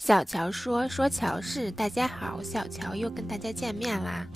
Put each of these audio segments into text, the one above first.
小乔说说乔事，大家好，小乔又跟大家见面啦。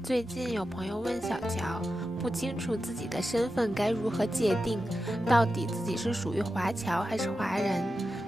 最近有朋友问小乔，不清楚自己的身份该如何界定，到底自己是属于华侨还是华人？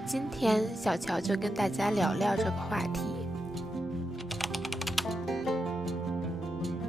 今天小乔就跟大家聊聊这个话题。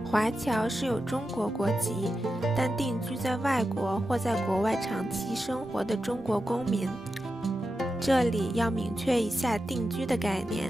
华侨是有中国国籍，但定居在外国或在国外长期生活的中国公民。这里要明确一下定居的概念，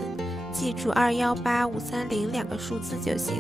记住二幺八五三零两个数字就行，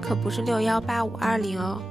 可不是六幺八五二零哦。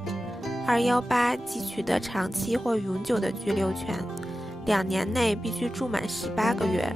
二幺八即取得长期或永久的居留权，两年内必须住满十八个月；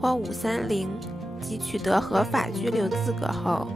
或五三零即取得合法居留资格后，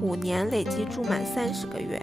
五年累计住满三十个月。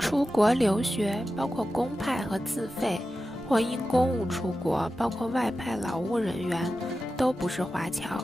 出国留学包括公派和自费。或因公务出国，包括外派劳务人员，都不是华侨。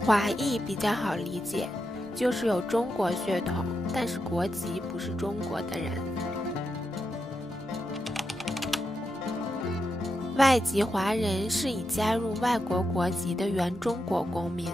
华裔比较好理解，就是有中国血统，但是国籍不是中国的人。外籍华人是以加入外国国籍的原中国公民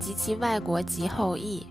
及其外国籍后裔，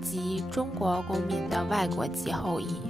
及中国公民的外国籍后裔。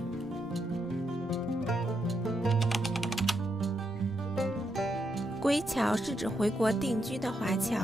归侨是指回国定居的华侨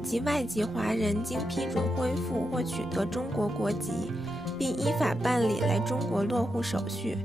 及外籍华人，经批准恢复或取得中国国籍，并依法办理来中国落户手续。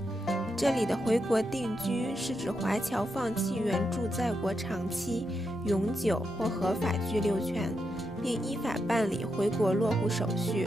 这里的回国定居是指华侨放弃原住在国长期、永久或合法居留权，并依法办理回国落户手续；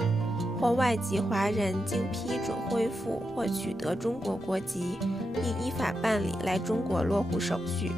或外籍华人经批准恢复或取得中国国籍。并依法办理来中国落户手续。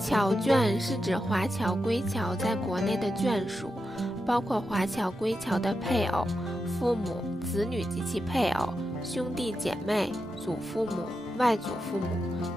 侨眷是指华侨归侨在国内的眷属，包括华侨归侨的配偶、父母、子女及其配偶、兄弟姐妹、祖父母、外祖父母、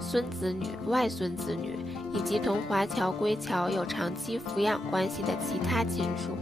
孙子女、外孙子女，以及同华侨归侨有长期抚养关系的其他亲属。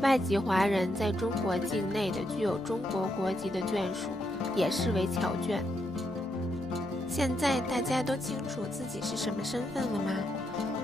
外籍华人在中国境内的具有中国国籍的眷属，也视为侨眷。现在大家都清楚自己是什么身份了吗？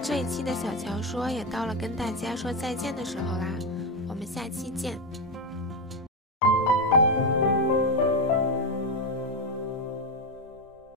这一期的小乔说也到了跟大家说再见的时候啦，我们下期见。